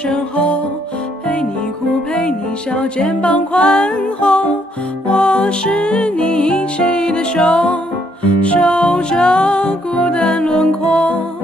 身后，陪你哭，陪你笑，肩膀宽厚。我是你遗弃的手，守着孤单轮廓，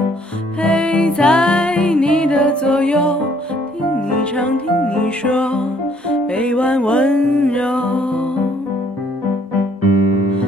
陪在你的左右，听你唱，听你说，每晚温柔。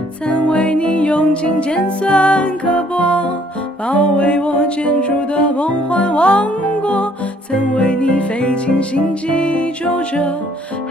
曾为你用尽尖酸刻薄，包围我建筑的梦幻王国。曾为你费尽心机周折，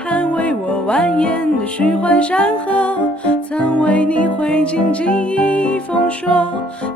捍卫我蜿蜒的虚幻山河。曾为你挥尽记忆封锁，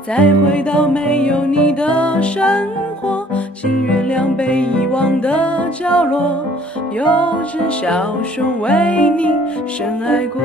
再回到没有你的生活。请原谅被遗忘的角落，有只小熊为你深爱过。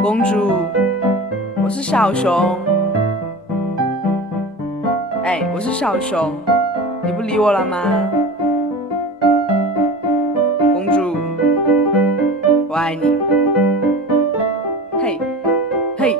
公主，我是小熊。哎，我是小熊，你不理我了吗？公主，我爱你。嘿，嘿，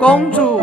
公主，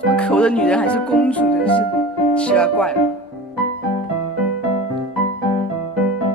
这么可恶的女人还是公主，真是奇了怪了。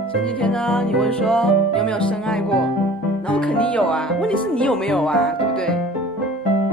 前几天呢，你问说你有没有深爱过？那我肯定有啊，问题是你有没有啊，对不对？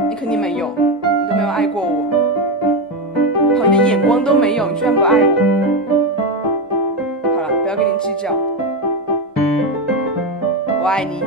你肯定没有，没有爱过我，好，你的眼光都没有，你居然不爱我。好了，不要跟你计较，我爱你，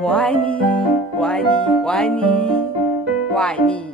我爱你，我爱你，我爱你，我爱你。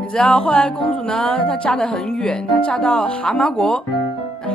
你知道后来公主呢，她嫁得很远，她嫁到蛤蟆国，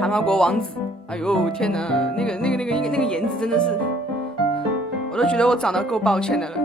蛤蟆国王子。哎呦天哪，那个那个那个那个那个颜值真的是，我都觉得我长得够抱歉的了。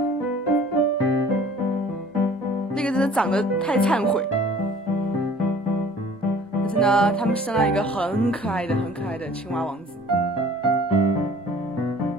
那个真的长得太忏悔。但是呢，他们生了一个很可爱的、很可爱的青蛙王子。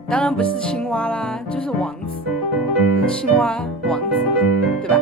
当然不是青蛙啦，就是王子，青蛙王子，对吧？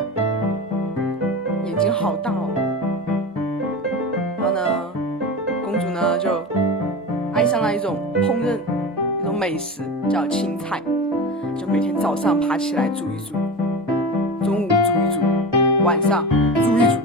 眼睛好大哦。然后呢，公主呢就爱上了一种烹饪一种美食，叫青菜，就每天早上爬起来煮一煮，中午煮一煮，晚上煮一煮。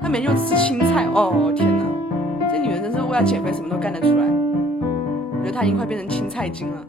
她每天就吃青菜，哦天哪，这女人真是为了减肥什么都干得出来。我觉得她已经快变成青菜精了。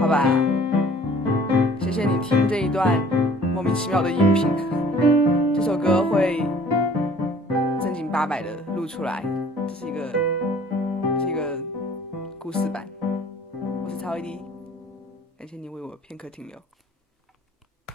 好吧，谢谢你听这一段莫名其妙的音频。这首歌会正经八百的录出来，这是一个，是一个故事版。曹一迪，感谢你为我片刻停留。